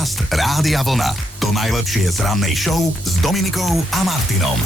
Podcast Rádia Vlna. To najlepšie z rannej show s Dominikou a Martinom.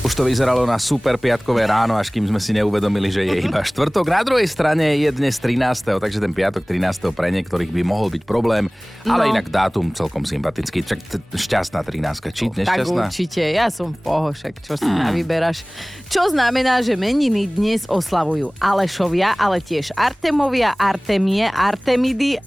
Už to vyzeralo na super piatkové ráno, až kým sme si neuvedomili, že je iba štvrtok. Na druhej strane je dnes 13. takže ten piatok 13. pre niektorých by mohol byť problém, ale No. inak dátum celkom sympatický. Čak t- šťastná 13. Či Tak nešťastná? určite, ja som v poho, však čo si hmm. vyberáš. Čo znamená, že meniny dnes oslavujú Alešovia, ale tiež Artemovia, Artemie, Artemidy,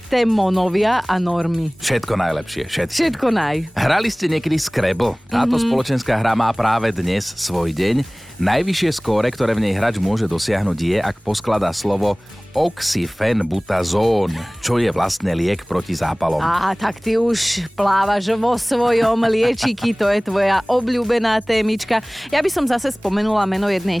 Artemonovia a Normy. Všetko najlepšie, všetko. Všetko naj. Hrali ste niekedy Scrabble? Táto mm-hmm. spoločenská hra má práve dnes svoj deň. Najvyššie skóre, ktoré v nej hráč môže dosiahnuť je, ak poskladá slovo oxyfenbutazón, čo je vlastne liek proti zápalom. Á, tak ty už plávaš vo svojom liečiky, to je tvoja obľúbená témička. Ja by som zase spomenula meno jednej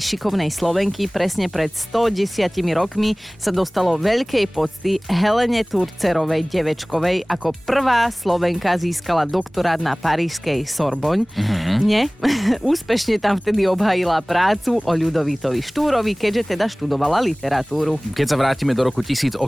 šikovnej Slovenky. Presne pred 110 rokmi sa dostalo veľkej pocty Helene Turcerovej Devečkovej. Ako prvá Slovenka získala doktorát na parížskej Sorboň. Mm-hmm. Nie? Úspešne tam vtedy obhajila prácu o Ľudovitovi Štúrovi, keďže teda študovala literatúru. Keď sa vrátime do roku 1870,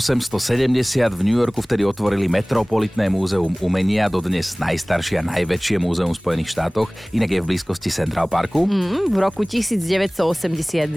v New Yorku vtedy otvorili Metropolitné múzeum umenia, dodnes najstaršie a najväčšie múzeum v Spojených štátoch, inak je v blízkosti Central Parku. V roku 1981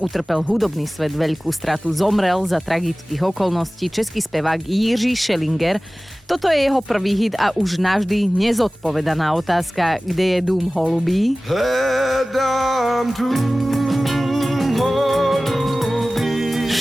utrpel hudobný svet veľkú stratu. Zomrel za tragických okolností český spevák Jiří Schellinger. Toto je jeho prvý hit a už navždy nezodpovedaná otázka, kde je dům holubí.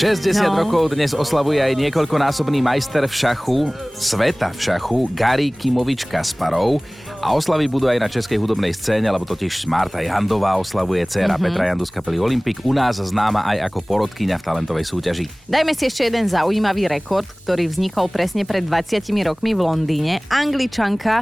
60 No. rokov dnes oslavuje aj niekoľkonásobný majster v šachu, sveta v šachu, Gary Kimovič Kasparov. A oslavy budú aj na českej hudobnej scéne, lebo totiž Marta Jandová oslavuje dcéra mm-hmm. Petra Jandu z kapely Olympik, u nás známa aj ako porodkyňa v talentovej súťaži. Dajme si ešte jeden zaujímavý rekord, ktorý vznikol presne pred 20 rokmi v Londýne. Angličanka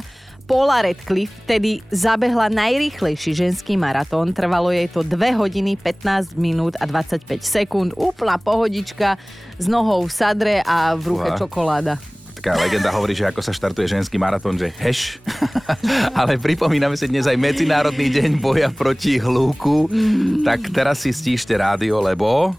Paula Radcliffe vtedy zabehla najrýchlejší ženský maratón. Trvalo jej to 2 hodiny 15 minút a 25 sekúnd. Úplná pohodička s nohou v sadre a v ruke Fúha. čokoláda. Taká legenda hovorí, že ako sa štartuje ženský maratón, že heš. Ale pripomíname si dnes aj Medzinárodný deň boja proti hľúku. Mm. Tak teraz si stíšte rádio, lebo...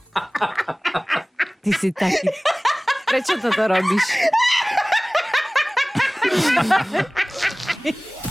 Ty si taký... Prečo toto robíš?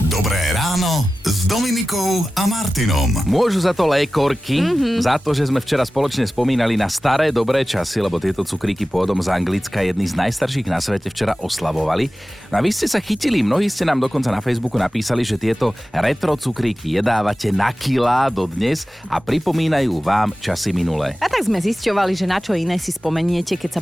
Dobré ráno s Dominikou a Martinom. Môžu za to lékorky, mm-hmm. za to, že sme včera spoločne spomínali na staré dobré časy, lebo tieto cukríky pôvodom z Anglicka jedný z najstarších na svete včera oslavovali. No a vy ste sa chytili, mnohí ste nám dokonca na Facebooku napísali, že tieto retro cukríky jedávate na kilá dodnes a pripomínajú vám časy minulé. A tak sme zisťovali, že na čo iné si spomeniete, keď sa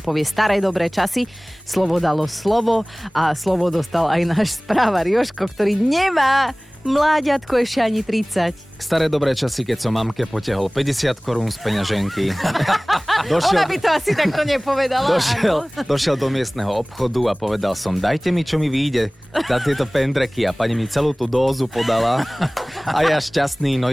povie staré dobré časy. Slovo dalo slovo a slovo dostal aj náš správar Joško, ktorý nemá mláďatko ešte ani 30. Staré dobré časy, keď som mamke potehol 50 korún z peňaženky. Ona by to asi takto nepovedala. došiel, áno. došiel do miestneho obchodu a povedal som, dajte mi, čo mi vyjde za tieto pendreky a pani mi celú tú dózu podala. A ja šťastný, no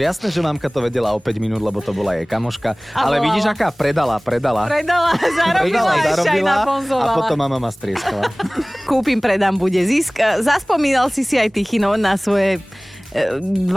jasné, že mamka to vedela o 5 minút, lebo to bola jej kamoška. Ale vidíš, aká predala, predala. Predala, zarobila, aj naponzovala. a potom mama ma strieskala. Kúpim, predám, bude zisk. Zaspomínal si si aj ty, Chino, na svoje 20.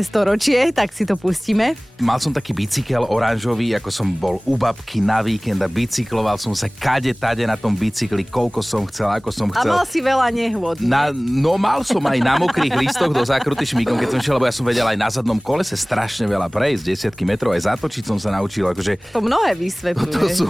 storočie, tak si to pustíme. Mal som taký bicykel oranžový, ako som bol u babky na víkend a bicykloval som sa kade tade na tom bicykli, koľko som chcel, ako som A chcel. mal si veľa nehôd. Na, no mal som aj na mokrých listoch do zákruty šmíkom, keď som šiel, lebo ja som vedel aj na zadnom kolese strašne veľa prejsť, desiatky metrov, aj zatočiť som sa naučil, akože To mnohé vysvetľuje. toto sú,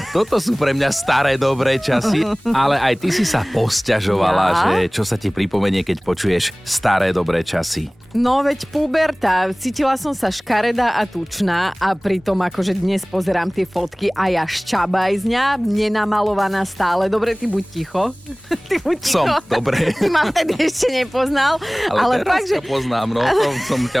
toto sú pre mňa staré dobré časy, ale aj ty si sa posťažovala, Ja? že čo sa ti pripomenie, keď počuješ staré dobré časy. No veď puberta, cítila som sa škareda a tučná a pritom akože dnes pozerám tie fotky a ja šťabajzňa, nenamalovaná stále. Dobre, ty buď ticho. Ty buď ticho. Som, dobre. Ty ma vtedy ešte nepoznal. Ale, ale teraz fakt, že... poznám, no to som ťa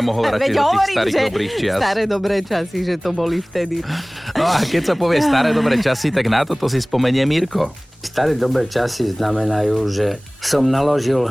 mohol vrátiť Veď do tých hovorím, starých že dobrých čias. staré dobré časy, že to boli vtedy. No a keď sa povie staré dobré časy, tak na toto si spomenie Mirko. Staré dobré časy znamenajú, že som naložil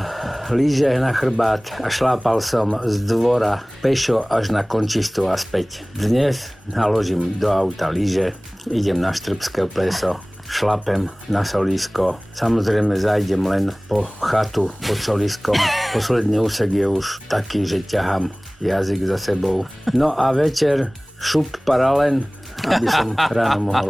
lyže na chrbát a šlápal som z dvora pešo až na končistu a späť. Dnes naložím do auta lyže, idem na Štrbské pleso, šlapem na solísko. Samozrejme zajdem len po chatu pod soliskom. Posledný úsek je už taký, že ťahám jazyk za sebou. No a večer šup paralen, aby som ráno mohol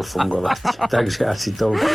fungovať. Takže asi toľko.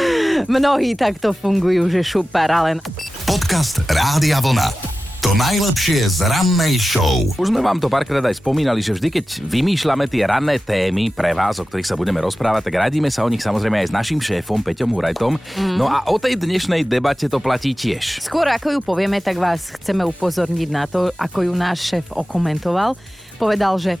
Mnohí takto fungujú, že šupara len. Podcast Rádia Vlna. To najlepšie z rannej show. Už sme vám to párkrát aj spomínali, že vždy, keď vymýšľame tie ranné témy pre vás, o ktorých sa budeme rozprávať, tak radíme sa o nich samozrejme aj s našim šéfom Peťom Hurajtom. Mm. No a o tej dnešnej debate to platí tiež. Skôr ako ju povieme, tak vás chceme upozorniť na to, ako ju náš šéf okomentoval. Povedal, že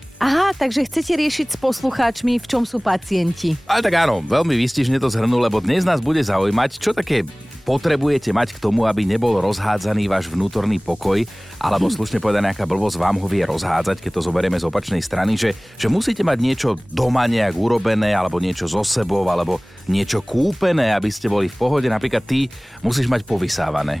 Aha, takže chcete riešiť s poslucháčmi, v čom sú pacienti. Ale tak áno, veľmi výstižne to zhrnul, lebo dnes nás bude zaujímať, čo také potrebujete mať k tomu, aby nebol rozhádzaný váš vnútorný pokoj, alebo slušne povedané, nejaká blbosť vám ho vie rozhádzať, keď to zoberieme z opačnej strany, že, že musíte mať niečo doma nejak urobené, alebo niečo so sebou, alebo niečo kúpené, aby ste boli v pohode. Napríklad ty musíš mať povysávané.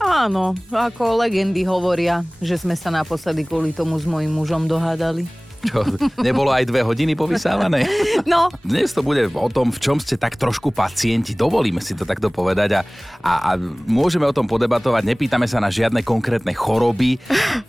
Áno, ako legendy hovoria, že sme sa naposledy kvôli tomu s mojim mužom dohádali. Čo, nebolo aj dve hodiny povysávané? No. Dnes to bude o tom, v čom ste tak trošku pacienti. Dovolíme si to takto povedať a, a, a môžeme o tom podebatovať. Nepýtame sa na žiadne konkrétne choroby.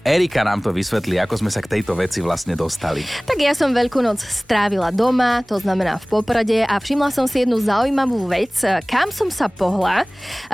Erika nám to vysvetlí, ako sme sa k tejto veci vlastne dostali. Tak ja som Veľkú noc strávila doma, to znamená v Poprade a všimla som si jednu zaujímavú vec. Kam som sa pohla,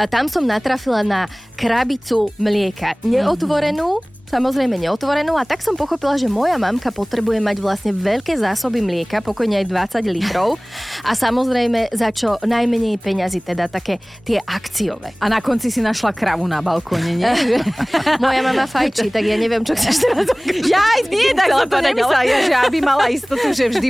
tam som natrafila na krabicu mlieka. Neotvorenú, samozrejme neotvorenú a tak som pochopila, že moja mamka potrebuje mať vlastne veľké zásoby mlieka, pokojne aj 20 litrov a samozrejme za čo najmenej peňazí, teda také tie akciové. A na konci si našla kravu na balkóne, nie? moja mama fajčí, tak ja neviem, čo chceš teraz Ja aj nie, tak som to nemyslela, ja, že aby mala istotu, že vždy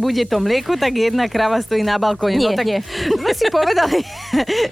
bude to mlieko, tak jedna krava stojí na balkóne. Nie, no tak nie. sme si povedali,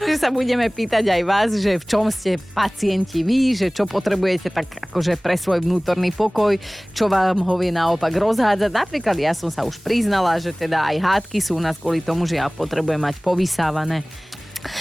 že sa budeme pýtať aj vás, že v čom ste pacienti vy, že čo potrebujete tak akože pre svoj vnútorný pokoj, čo vám ho vie naopak rozhádzať. Napríklad ja som sa už priznala, že teda aj hádky sú u nás kvôli tomu, že ja potrebujem mať povysávané.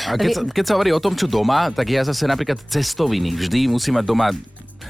A keď, sa, keď sa hovorí o tom, čo doma, tak ja zase napríklad cestoviny. Vždy musím mať doma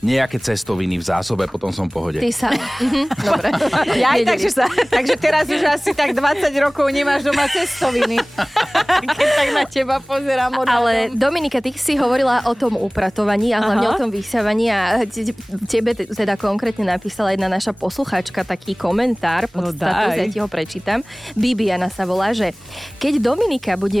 nejaké cestoviny v zásobe, potom som v pohode. Ty sa. Mhm, Dobre. Ja aj takže, sa, takže teraz už asi tak 20 rokov nemáš doma cestoviny. Keď tak na teba pozerám odhadom. Ale Dominika, ty si hovorila o tom upratovaní a hlavne Aha. o tom vysiavaní a te- tebe te- teda konkrétne napísala jedna naša poslucháčka taký komentár pod No status, ja ti ho prečítam. Bibiana sa volá, že keď Dominika bude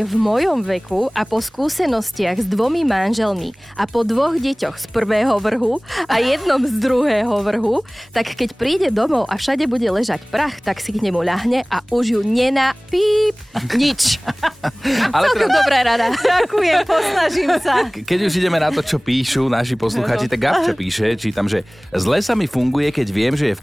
v mojom veku a po skúsenostiach s dvomi manželmi a po dvoch deťoch z prvého vrhu a jednom z druhého vrhu, tak keď príde domov a všade bude ležať prach, tak si k nemu ľahne a už ju nená píp nič. Ale teda, dobrá rada. Ďakujem, posnažím sa. keď už ideme na to, čo píšu naši poslucháči, tak Gabča píše, čítam, že zle sa mi funguje, keď viem, že je v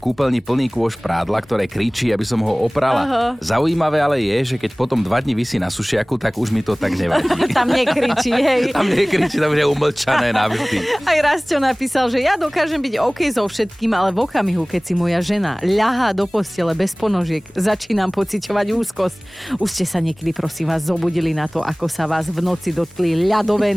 kúpeľni plný kôž prádla, ktoré kričí, aby som ho oprala. Aha. Zaujímavé ale je, že keď potom dva dní vysí na sušiaku, tak už mi to tak nevadí. Tam nekričí, hej. Tam nekričí, tam je umlčané navždy. Aj Rastio napísal, že ja dokážem byť OK so všetkým, ale v okamihu, keď si moja žena ľahá do postele bez ponožiek, začínam pociťovať úzkosť. Už ste sa niekedy, prosím vás, zobudili na to, ako sa vás v noci dotkli ľadové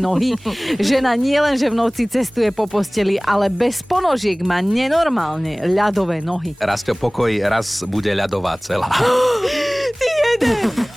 nohy. Žena nie len, že v noci cestuje po posteli, ale bez ponožiek má nenormálne ľadové nohy. Rastio, pokoj raz bude ľadová celá. Ty jeden!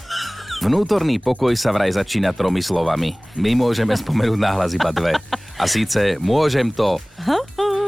Vnútorný pokoj sa vraj začína tromi slovami. My môžeme spomenúť náhlas iba dve. A síce môžem to...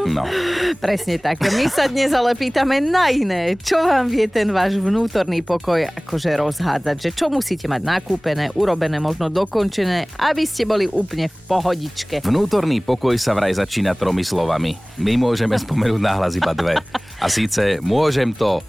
No. Presne tak. My sa dnes ale pýtame na iné. Čo vám vie ten váš vnútorný pokoj akože rozhádzať? Že čo musíte mať nakúpené, urobené, možno dokončené, aby ste boli úplne v pohodičke. Vnútorný pokoj sa vraj začína tromi slovami. My môžeme spomenúť náhlas iba dve. A síce môžem to...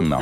No.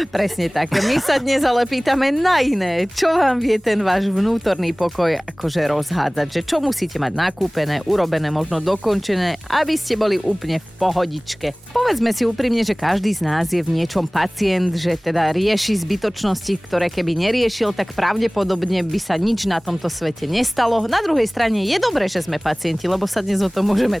Presne tak. My sa dnes ale pýtame na iné. Čo vám vie ten váš vnútorný pokoj akože rozhádzať? Že čo musíte mať nakúpené, urobené, možno dokončené, aby ste boli úplne v pohodičke. Povedzme si úprimne, že každý z nás je v niečom pacient, že teda rieši zbytočnosti, ktoré keby neriešil, tak pravdepodobne by sa nič na tomto svete nestalo. Na druhej strane je dobré, že sme pacienti, lebo sa dnes o tom môžeme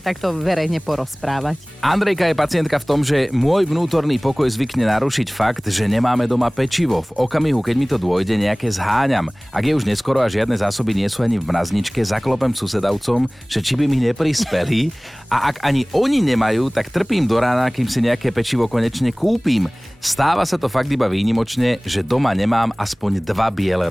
takto verejne porozprávať. Andrejka je pacientka v tom, že môj vnútorný pokoj zvykne narušiť fakt, že nemáme doma pečivo. V okamihu, keď mi to dôjde, nejaké zháňam. Ak je už neskoro a žiadne zásoby nie sú ani v mrazničke, zaklopem susedavcom, že či by mi neprispeli. A ak ani oni nemajú, tak trpím do rána, kým si nejaké pečivo konečne kúpim. Stáva sa to fakt iba výnimočne, že doma nemám aspoň dva biele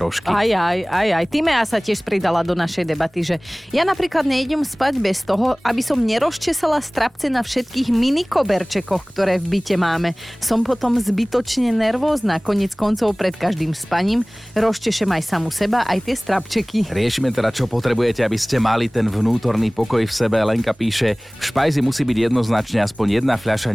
rožky. Aj, aj, aj, aj. Timea sa tiež pridala do našej debaty, že ja napríklad nejdem spať bez toho, aby som nerozčesala strapce na všetkých minikoberčekoch, ktoré v byte máme. Som potom zbytočná zbytočne nervózna. Konec koncov pred každým spaním rozčešem aj samu seba, aj tie strapčeky. Riešime teda, čo potrebujete, aby ste mali ten vnútorný pokoj v sebe. Lenka píše, v špajzi musí byť jednoznačne aspoň jedna fľaša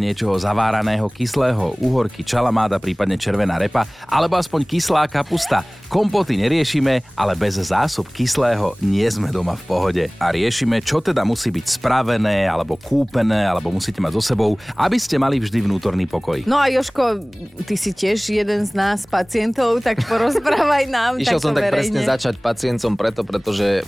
niečoho zaváraného, kyslého, uhorky, čalamáda, prípadne červená repa, alebo aspoň kyslá kapusta. Kompoty neriešime, ale bez zásob kyslého nie sme doma v pohode. A riešime, čo teda musí byť spravené, alebo kúpené, alebo musíte mať so sebou, aby ste mali vždy vnútorný pokoj. No a Joško, ty si tiež jeden z nás pacientov, tak porozprávaj nám Išiel takto som tak verejne. presne začať pacientom preto, pretože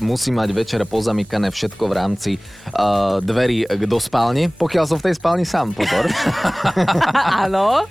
musí mať večer pozamykané všetko v rámci uh, dverí do spálne. Pokiaľ som v tej spálni sám, pozor. Áno.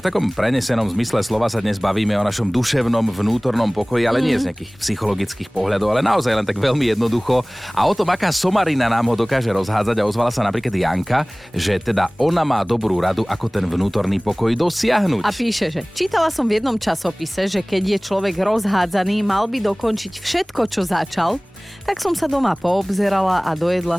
V takom prenesenom zmysle slova sa dnes bavíme o našom duševnom vnútornom pokoji, ale nie z nejakých psychologických pohľadov, ale naozaj len tak veľmi jednoducho. A o tom, aká somarina nám ho dokáže rozhádzať a ozvala sa napríklad Janka, že teda ona má dobrú radu, ako ten vnútorný pokoj dosiahnuť. A píše, že čítala som v jednom časopise, že keď je človek rozhádzaný, mal by dokončiť všetko, čo začal. Tak som sa doma poobzerala a dojedla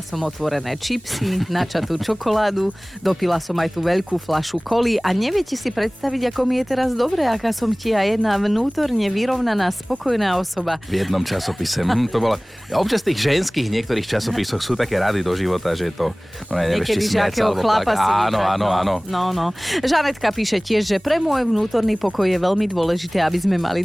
som otvorené čipsy, načatú čokoládu, dopila som aj tú veľkú flašu koli a neviete si predstaviť, ako mi je teraz dobre, aká som ti a jedna vnútorne vyrovnaná, spokojná osoba. v jednom časopise. Hm, to bola... Občas v tých ženských niektorých časopisoch sú také rady do života, že to... No, ne, nevieš, Niekedy, či smiať alebo chlapa si Áno, vybrať, áno, no. áno. No, no. Žanetka píše tiež, že pre môj vnútorný pokoj je veľmi dôležité, aby sme mali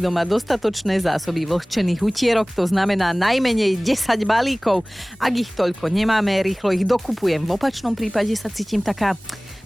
doma dostatočné zásoby vlhčených utierok, to znamená najmenej 10 balíkov. Ak ich toľko nemáme, rýchlo ich dokupujem. V opačnom prípade sa cítim taká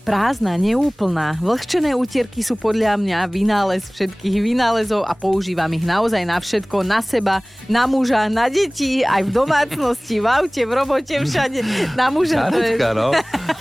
prázdna, neúplná. Vlhčené utierky sú podľa mňa vynález všetkých vynálezov a používam ich naozaj na všetko, na seba, na muža, na deti, aj v domácnosti, v aute, v robote, všade. Na muža to je... No.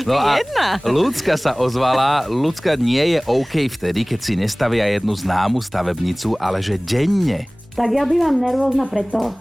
no a Jedna. Ľudská sa ozvala. Ľudská nie je OK vtedy, keď si nestavia jednu známu stavebnicu, ale že denne. Tak ja bývam nervózna preto,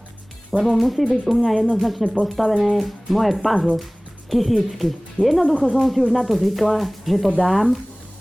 lebo musí byť u mňa jednoznačne postavené moje puzzle. Tisícky. Jednoducho som si už na to zvykla, že to dám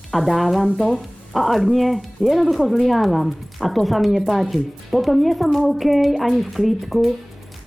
a dávam to. A ak nie, jednoducho zlyhávam. A to sa mi nepáči. Potom nie som OK ani v klídku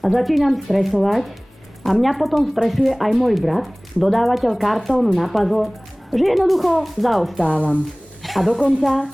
a začínam stresovať. A mňa potom stresuje aj môj brat, dodávateľ kartónu na puzzle, že jednoducho zaostávam. A dokonca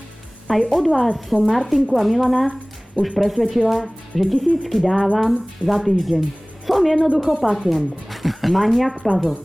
aj od vás som Martinku a Milana už presvedčila, že tisícky dávam za týždeň. Som jednoducho pacient. Maniak puzzle.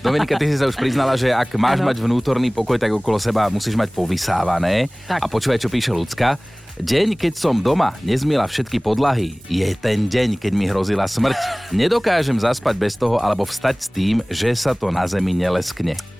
Dominika, ty si sa už priznala, že ak máš Áno. mať vnútorný pokoj, tak okolo seba musíš mať povysávané. Tak. A počúvaj, čo píše ľudská. Deň, keď som doma, nezmila všetky podlahy, je ten deň, keď mi hrozila smrť. Nedokážem zaspať bez toho alebo vstať s tým, že sa to na zemi neleskne.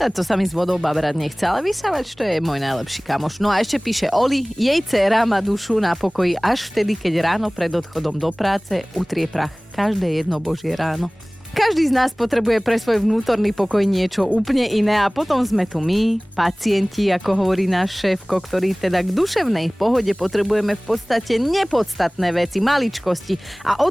A to sa mi s vodou babrať nechce, ale vysávač to je môj najlepší kamoš. No a ešte píše Oli, jej dcéra má dušu na pokoji až vtedy, keď ráno pred odchodom do práce utrie prach každé jedno božie ráno. Každý z nás potrebuje pre svoj vnútorný pokoj niečo úplne iné a potom sme tu my, pacienti, ako hovorí náš šéfko, ktorý teda k duševnej pohode potrebujeme v podstate nepodstatné veci, maličkosti a o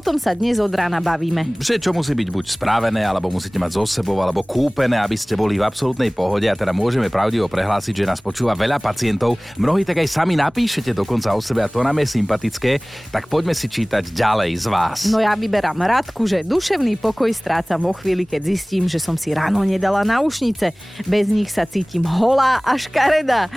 tom sa dnes od rána bavíme. Čo musí byť buď správené, alebo musíte mať so sebou, alebo kúpené, aby ste boli v absolútnej pohode a teda môžeme pravdivo prehlásiť, že nás počúva veľa pacientov. Mnohí tak aj sami napíšete dokonca o sebe a to nám je sympatické. Tak poďme si čítať ďalej z vás. No ja vyberám Radku, že duševný pokoj strácam vo chvíli, keď zistím, že som si ráno nedala náušnice. Bez nich sa cítim holá a škaredá.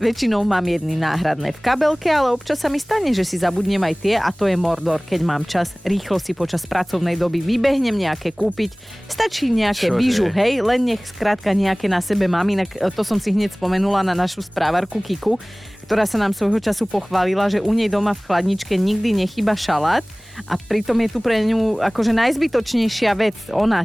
Väčšinou mám jedny náhradné v kabelke, ale občas sa mi stane, že si zabudnem aj tie a to je mordor. Keď mám čas, rýchlo si počas pracovnej doby vybehnem nejaké kúpiť. Stačí nejaké Čože? bižu, hej, len nech skrátka nejaké na sebe mám. Inak e, to som si hneď spomenula na našu správarku Kiku, ktorá sa nám svojho času pochválila, že u nej doma v chladničke nikdy nechyba šalát a pritom je tu pre ňu akože najzbytočnejšia vec, ona,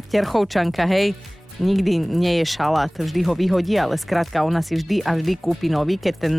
terchovčanka, hej, nikdy nie je šalát, vždy ho vyhodí, ale skrátka ona si vždy a vždy kúpi nový, keď ten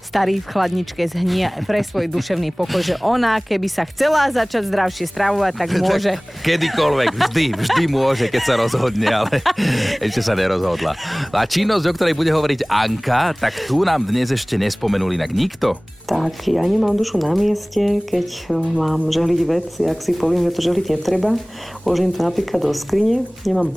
starý v chladničke zhnie pre svoj duševný pokoj, že ona, keby sa chcela začať zdravšie stravovať, tak môže. Kedykoľvek, vždy, vždy môže, keď sa rozhodne, ale ešte sa nerozhodla. A činnosť, o ktorej bude hovoriť Anka, tak tu nám dnes ešte nespomenul inak nikto. Tak ja nemám dušu na mieste, keď eh, mám žehliť veci, ak si poviem, že to žehliť netreba, uložím to napríklad do skrine, nemám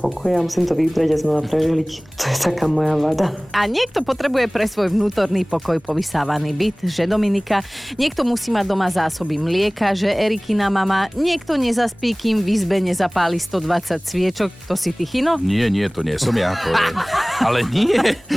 pokoj a musím to vybrať a znova prežehliť. To je taká moja vada. A niekto potrebuje pre svoj vnútorný pokoj povysáť vytesávaný byt, že Dominika. Niekto musí mať doma zásoby mlieka, že Erikina mama. Niekto nezaspí, kým v izbe nezapáli 120 sviečok. To si ty, Chino? Nie, nie, to nie som ja. To je... Ale nie,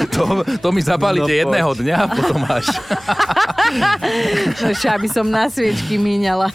to, to mi zapálite No, poď. jedného dňa a potom až. No aby som na sviečky míňala.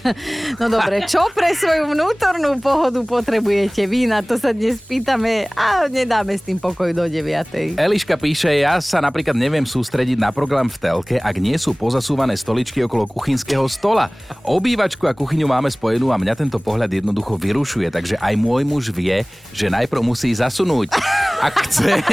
No dobre, čo pre svoju vnútornú pohodu potrebujete vy? Na to sa dnes pýtame a nedáme s tým pokoj do 9. Eliška píše, ja sa napríklad neviem sústrediť na program v telke, ak nie sú pozasúvané stoličky okolo kuchynského stola. Obývačku a kuchyňu máme spojenú a mňa tento pohľad jednoducho vyrušuje, takže aj môj muž vie, že najprv musí zasunúť. Ak chce,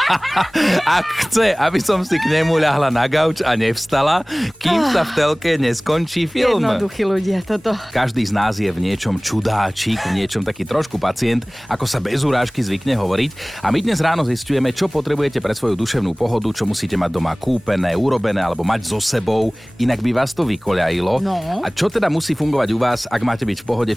ak chce, aby som si k nemu ľahla na gauč a nevstala, kým sa v telke neskončí film. Jednoduchí ľudia, toto. Každý z nás je v niečom čudáčik, v niečom taký trošku pacient, ako sa bez urážky zvykne hovoriť. A my dnes ráno zistujeme, čo potrebujete pre svoju duševnú pohodu, čo musíte mať doma kúpené, urobené alebo mať so sebou, inak by vás to vykoľajilo. No. A čo teda musí fungovať u vás, ak máte byť v pohode,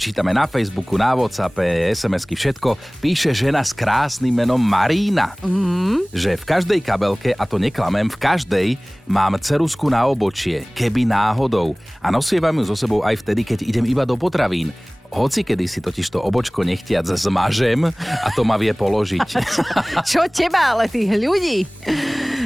čítame na Facebooku, na Whatsappe, SMS-ky, všetko. Píše žena s krásnym menom Marína, mm. že v každej kabelke, a to neklamem, v každej mám cerusku na obočie, keby náhodou. A nosievam ju so sebou aj vtedy, keď idem iba do potravín. Hoci kedy si totiž to obočko nechtiac zmažem a to ma vie položiť. Čo teba, ale tých ľudí?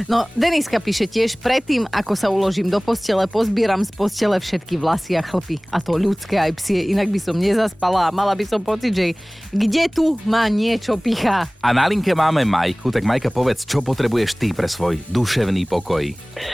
No, Deniska píše tiež, predtým, ako sa uložím do postele, pozbieram z postele všetky vlasy a chlpy. A to ľudské aj psie, inak by som nezaspala a mala by som pocit, že kde tu ma niečo pichá. A na linke máme Majku, tak Majka povedz, čo potrebuješ ty pre svoj duševný pokoj.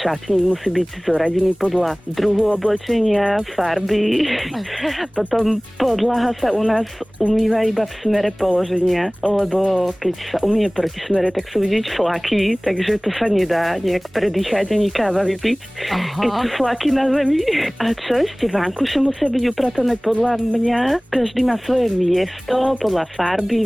Šatník musí byť zoradený podľa druhu oblečenia, farby. Potom podlaha sa u nás umýva iba v smere položenia, lebo keď sa umie proti smere, tak sú vidieť flaky, takže to sa nedá nejak predýchať ani káva vypiť, Aha. keď sú flaky na zemi. A čo ešte? Vánkuše musia byť upratané podľa mňa. Každý má svoje miesto, podľa farby,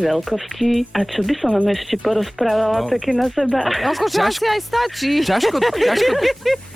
veľkosti. A čo by som vám ešte porozprávala No. také na seba? Čo Ťažko- asi aj stačí. Ťažko, ťažko,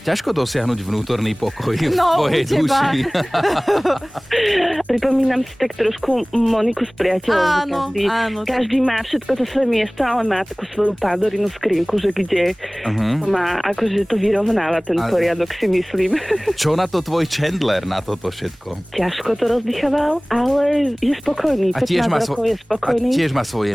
ťažko dosiahnuť vnútorný pokoj v No, tvojej u teba. duši. Pripomínam si tak trošku Moniku s priateľom. Áno, každý, áno, tak- každý má všetko to svoje miesto, ale má takú svoju pádorinu skrinku, že kde uh-huh. má, akože to vyrovnáva ten A- poriadok, si myslím. Čo na to tvoj Chandler, na toto všetko? Ťažko to rozdychával, ale je spokojný. A tiež, 15 má svo- je a spokojný. tiež má svoje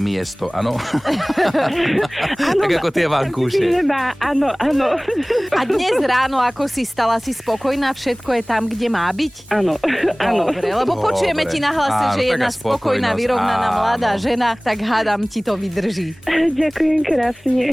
miesto, áno. Áno, tak ako tie vankúše. áno, áno. A dnes ráno, ako si stala si spokojná, všetko je tam, kde má byť? Áno, áno. Dobre, lebo Dobre. počujeme ti na hlase, Áno, že jedna spokojná, vyrovnaná áno. mladá žena, tak hádam ti to vydrží. Ďakujem krásne.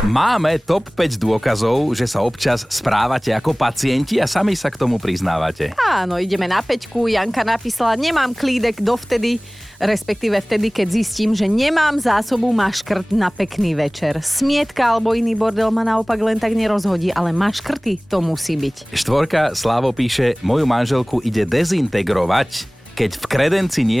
Máme top 5 dôkazov, že sa občas správate ako pacienti a sami sa k tomu priznávate. Áno, ideme na peťku. Janka napísala, nemám klídek dovtedy, respektíve vtedy, keď zistím, že nemám zásobu maškrt na pekný večer. Smietka alebo iný bordel ma naopak len tak nerozhodí, ale maškrty to musí byť. Štvorka Slavo píše, moju manželku ide dezintegrovať, keď v kredenci nie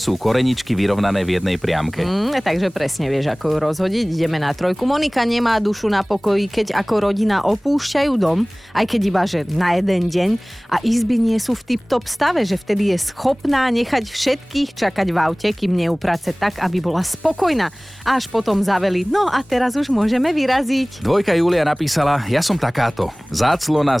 sú koreničky vyrovnané v jednej priamke. Mm, takže presne vieš, ako ju rozhodiť. Ideme na trojku. Monika nemá dušu na pokoji, keď ako rodina opúšťajú dom, aj keď iba, že na jeden deň a izby nie sú v tip-top stave, že vtedy je schopná nechať všetkých čakať v aute, kým neuprace tak, aby bola spokojná. A až potom zaveli, no a teraz už môžeme vyraziť. Dvojka Julia napísala, ja som takáto. Záclona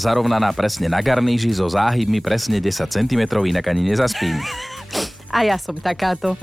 zarovnaná presne na garníži so záhybmi presne 10 cm, inak ani nezaspím. A ja som takáto.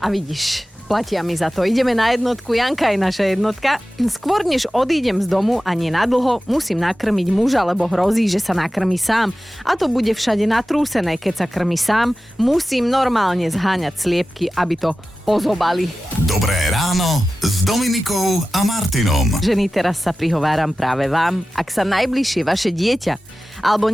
A vidíš, platia mi za to. Ideme na jednotku, Janka je naša jednotka. Skôr než odídem z domu a nie na dlho, musím nakrmiť muža, lebo hrozí, že sa nakrmi sám. A to bude všade natrúsené, keď sa krmi sám. Musím normálne zháňať sliepky, aby to pozobali. Dobré ráno s Dominikou a Martinom. Ženy, teraz sa prihováram práve vám. Ak sa najbližšie vaše dieťa alebo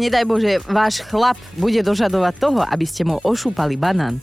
nedaj Bože, váš chlap bude dožadovať toho, aby ste mu ošúpali banán,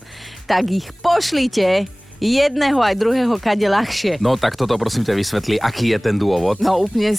tak ich pošlite jedného aj druhého kade ľahšie. No tak toto prosím ťa vysvetli, aký je ten dôvod. No úplne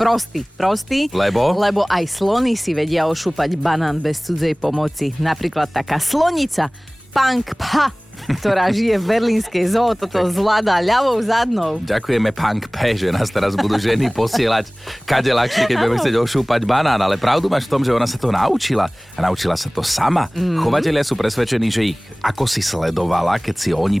prostý, prostý. Lebo? Lebo aj slony si vedia ošúpať banán bez cudzej pomoci. Napríklad taká slonica, punk pha, ktorá žije v berlínskej zoo, toto zvláda ľavou zadnou. Ďakujeme Punk P, že nás teraz budú ženy posielať kade ľahšie, keď budeme chcieť ošúpať banán. Ale pravdu máš v tom, že ona sa to naučila. A naučila sa to sama. Mm. Chovatelia sú presvedčení, že ich ako si sledovala, keď si oni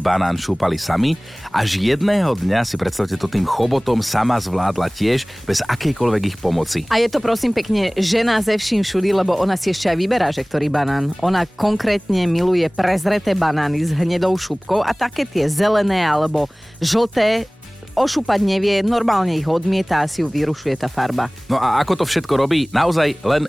banán šúpali sami. Až jedného dňa si predstavte to tým chobotom sama zvládla tiež, bez akejkoľvek ich pomoci. A je to prosím pekne žena ze vším všudy, lebo ona si ešte aj vyberá, že ktorý banán. Ona konkrétne miluje prezreté banány s hnedou šupkou a také tie zelené alebo žlté ošúpať nevie, normálne ich odmieta a si ju vyrušuje tá farba. No a ako to všetko robí? Naozaj len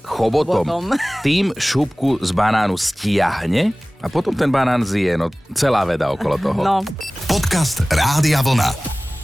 chobotom. Chobotom. Tým šupku z banánu stiahne a potom ten banán zje. No celá veda okolo toho. No. Podcast Rádia Vlna.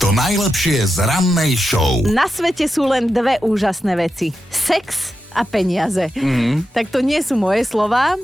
To najlepšie z rannej show. Na svete sú len dve úžasné veci. Sex a peniaze. Mm. Tak to nie sú moje slova,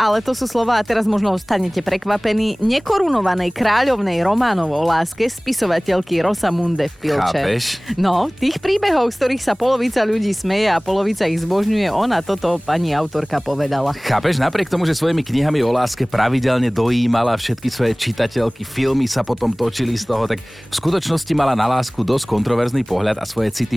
ale to sú slova a teraz možno stanete prekvapení nekorunovanej kráľovnej románov o láske spisovateľky Rosamunde Pilče. Chápeš? No, tých príbehov, z ktorých sa polovica ľudí smeje a polovica ich zbožňuje, ona toto pani autorka povedala. Chápeš, napriek tomu, že svojimi knihami o láske pravidelne dojímala všetky svoje čitateľky, filmy sa potom točili z toho, tak v skutočnosti mala na lásku dosť kontroverzný pohľad a svoje city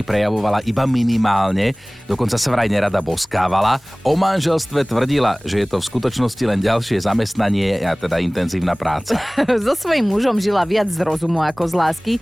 prejavovala iba minimálne, dokonca sa vraj nerada boskávala. O manželstve tvrdila, že je to v skutočnosti len ďalšie zamestnanie a teda intenzívna práca. so svojím mužom žila viac z rozumu ako z lásky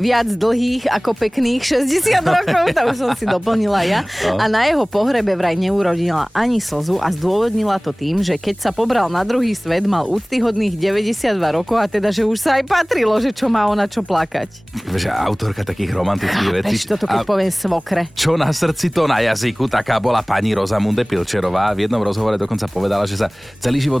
viac dlhých ako pekných 60 rokov, to už som si doplnila ja. A na jeho pohrebe vraj neurodila ani slzu a zdôvodnila to tým, že keď sa pobral na druhý svet, mal úctyhodných 92 rokov a teda, že už sa aj patrilo, že čo má ona čo plakať. Že autorka takých romantických vecí. Veď toto keď A poviem svokre. čo na srdci, to na jazyku, taká bola pani Rozamunde Pilčerová. V jednom rozhovore dokonca povedala, že sa celý život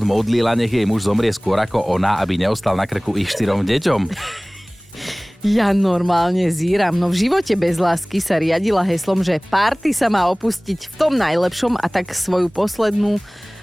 modlila, nech jej muž zomrie skôr ako ona, aby neostal na krku ich štyrom deťom. Ja normálne zíram, no v živote bez lásky sa riadila heslom, že party sa má opustiť v tom najlepšom a tak svoju poslednú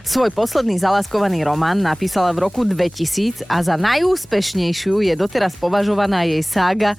Svoj posledný zaláskovaný román napísala v roku 2000 a za najúspešnejšiu je doteraz považovaná jej sága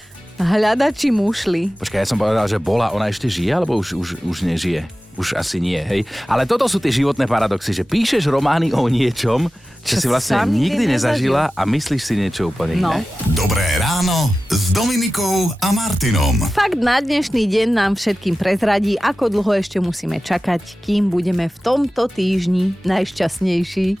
Hľadači mušli. Počkaj, ja som povedal, že bola, ona ešte žije, alebo už, už, už nežije? Už asi nie, hej. Ale toto sú tie životné paradoxy, že píšeš romány o niečom, čo, Čo si vlastne nikdy nikdy nezažila a myslíš si niečo úplne No. iné. Dobré ráno s Dominikou a Martinom. Fakt na dnešný deň nám všetkým prezradí, ako dlho ešte musíme čakať, kým budeme v tomto týždni najšťastnejší.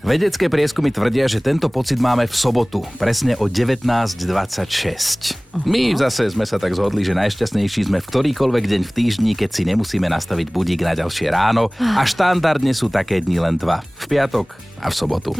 Vedecké prieskumy tvrdia, že tento pocit máme v sobotu, presne o 19.26. My zase sme sa tak zhodli, že najšťastnejší sme v ktorýkoľvek deň v týždni, keď si nemusíme nastaviť budík na ďalšie ráno a štandardne sú také dni len dva. V piatok a v sobotu.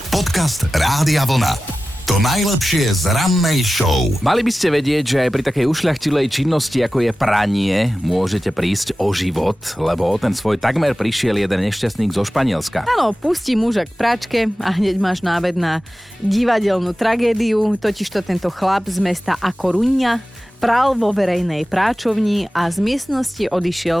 Podcast Rádia Vlna. To najlepšie z rannej show. Mali by ste vedieť, že aj pri takej ušľachtilej činnosti, ako je pranie, môžete prísť o život, lebo o ten svoj takmer prišiel jeden nešťastník zo Španielska. Áno, pustí muža k práčke a hneď máš náved na divadelnú tragédiu, totižto tento chlap z mesta A Coruña pral vo verejnej práčovni a z miestnosti odišiel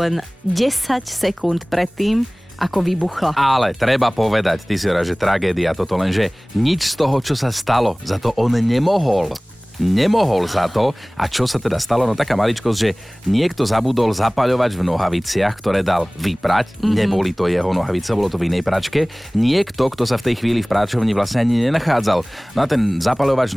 len 10 sekúnd predtým, ako vybuchla. Ale treba povedať, ty si hovorila, že tragédia toto, lenže nič z toho, čo sa stalo, za to on nemohol. Nemohol za to. A čo sa teda stalo? No taká maličkosť, že niekto zabudol zapaľovať v nohaviciach, ktoré dal vyprať. Mm-hmm. Neboli to jeho nohavice, bolo to v inej pračke. Niekto, kto sa v tej chvíli v práčovni vlastne ani nenachádzal. No a ten zapaľovač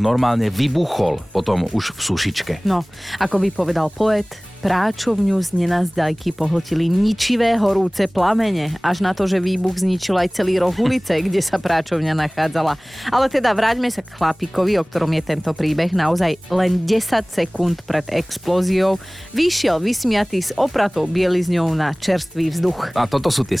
normálne vybuchol potom už v sušičke. No, ako by povedal poet, práčovňu z nenazdajky pohltili ničivé horúce plamene, až na to, že výbuch zničil aj celý roh ulice, kde sa práčovňa nachádzala. Ale teda vráťme sa k chlapíkovi, o ktorom je tento príbeh. Naozaj len 10 sekúnd pred explóziou vyšiel vysmiatý s opratou bielizňou na čerstvý vzduch. A toto sú tie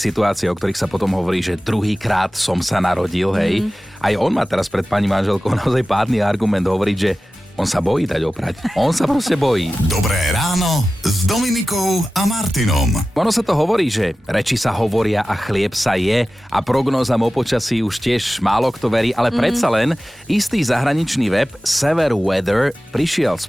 situácie, o ktorých sa potom hovorí, že druhýkrát som sa narodil, hej. Mm-hmm. Aj on má teraz pred pani manželkou naozaj pádny argument hovoriť, že on sa bojí dať oprať. On sa proste bojí. Dobré ráno s Dominikou a Martinom. Ono sa to hovorí, že reči sa hovoria a chlieb sa je a prognózam o počasí už tiež málo kto verí, ale mm. predsa len istý zahraničný web Sever Weather prišiel s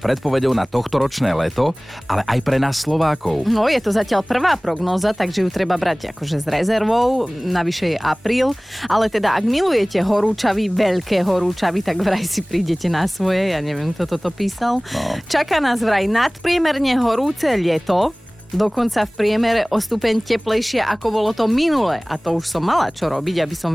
predpovedou na tohtoročné leto, ale aj pre nás Slovákov. No, je to zatiaľ prvá prognóza, takže ju treba brať akože s rezervou, navyše je apríl, ale teda ak milujete horúčavy, veľké horúčavy, tak vraj si prídete na svoje, ja neviem, kto toto písal. No. Čaká nás vraj nadpriemerne horúce leto, dokonca v priemere o stupeň teplejšie, ako bolo to minule. A to už som mala čo robiť, aby som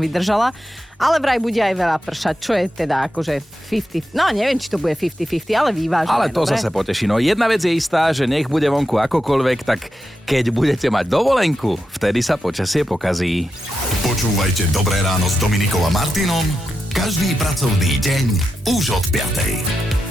vydržala. Ale vraj bude aj veľa pršať, čo je teda akože 50, no neviem, či to bude 50-50, ale vyvážené. Ale to dobre? zase poteší. No jedna vec je istá, že nech bude vonku akokoľvek, tak keď budete mať dovolenku, vtedy sa počasie pokazí. Počúvajte Dobré ráno s Dominikom a Martinom každý pracovný deň už od 5.